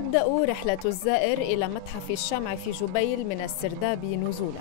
تبدأ رحلة الزائر إلى متحف الشمع في جبيل من السرداب نزولا.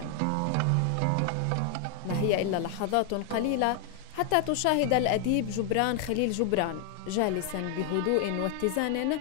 ما هي إلا لحظات قليلة حتى تشاهد الأديب جبران خليل جبران جالسا بهدوء واتزان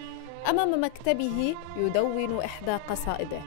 أمام مكتبه يدون إحدى قصائده.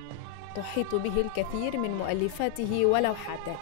تحيط به الكثير من مؤلفاته ولوحاته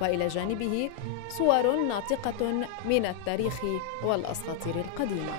وإلى جانبه صور ناطقة من التاريخ والأساطير القديمة.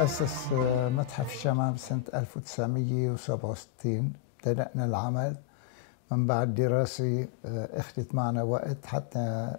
تأسس متحف الشمع بسنة 1967 ابتدأنا العمل من بعد دراسة اخذت معنا وقت حتى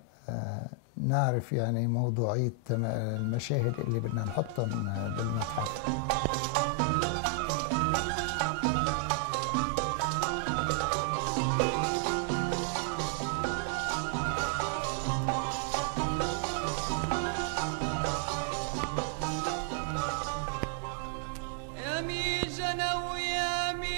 نعرف يعني موضوعية المشاهد اللي بدنا نحطهم بالمتحف.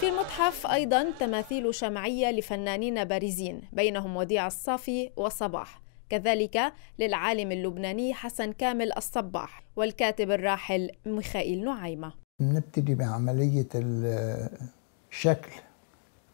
في المتحف أيضا تماثيل شمعية لفنانين بارزين بينهم وديع الصافي وصباح. كذلك للعالم اللبناني حسن كامل الصباح والكاتب الراحل ميخائيل نعيمة. نبتدي بعملية الشكل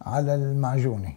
على المعجونة.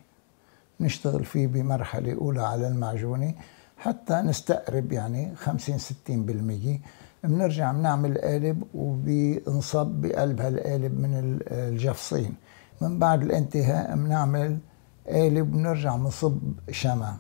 نشتغل فيه بمرحلة أولى على المعجونة حتى نستقرب يعني 50 60% بنرجع بنعمل قالب وبنصب بقلب هالقالب من الجفصين. من بعد الانتهاء بنعمل قالب ونرجع بنصب شمع.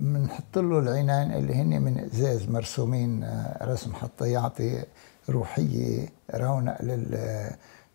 بنحط له العينين اللي هن من إزاز مرسومين رسم حتى يعطي روحية رونق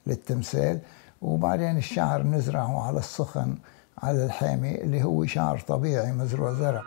للتمثال. وبعدين الشعر نزرعه على السخن على الحامي اللي هو شعر طبيعي مزروع زرع.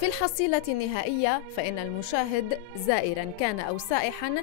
في الحصيلة النهائية فإن المشاهد زائرا كان أو سائحا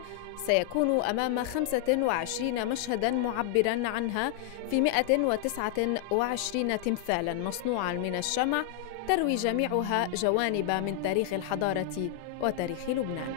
سيكون أمام 25 مشهدا معبرا عنها في 129 تمثالا مصنوعا من الشمع تروي جميعها جوانب من تاريخ الحضارة وتاريخ لبنان.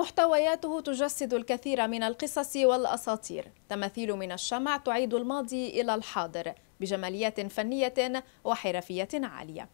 محتوياته تجسد الكثير من القصص والأساطير. تماثيل من الشمع تعيد الماضي إلى الحاضر بجماليات فنية وحرفية عالية.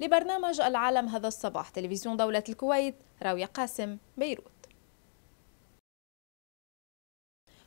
لبرنامج العالم هذا الصباح تلفزيون دولة الكويت راويه قاسم بيروت.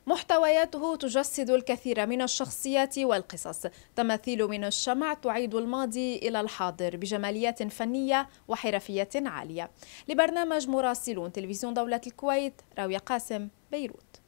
محتوياته تجسد الكثير من الشخصيات والقصص. تماثيل من الشمع تعيد الماضي إلى الحاضر بجماليات فنية وحرفية عالية. لبرنامج مراسلون تلفزيون دولة الكويت راوية قاسم بيروت.